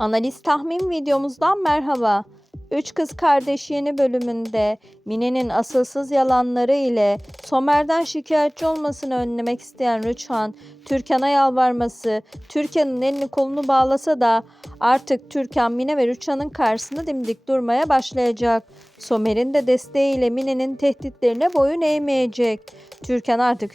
Analiz tahmin videomuzdan merhaba. Üç Kız Kardeş yeni bölümünde Mine'nin asılsız yalanları ile Somer'den şikayetçi olmasını önlemek isteyen Rüçhan, Türkan'a yalvarması, Türkan'ın elini kolunu bağlasa da artık Türkan, Mine ve Rüçhan'ın karşısında dimdik durmaya başlayacak. Somer'in de desteğiyle Mine'nin tehditlerine boyun eğmeyecek. Türkan artık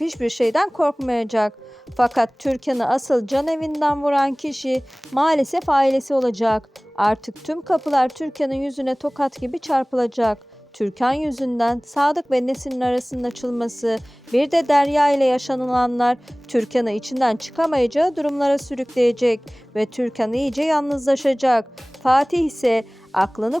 hiçbir şeyden korkmayacak. Fakat Türkan'ı asıl can evinden vuran kişi maalesef ailesi olacak. Artık tüm kapılar Türkan'ın yüzüne tokat gibi çarpılacak. Türkan yüzünden Sadık ve Nesin'in arasının açılması, bir de Derya ile yaşanılanlar Türkan'ı içinden çıkamayacağı durumlara sürükleyecek ve Türkan iyice yalnızlaşacak. Fatih ise aklını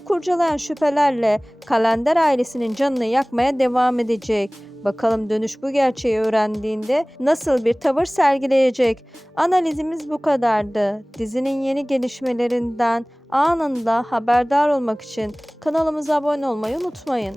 kurcalayan şüphelerle Kalender ailesinin canını yakmaya devam edecek. Bakalım dönüş bu gerçeği öğrendiğinde nasıl bir tavır sergileyecek? Analizimiz bu kadardı. Dizinin yeni gelişmelerinden anında haberdar olmak için kanalımıza abone olmayı unutmayın.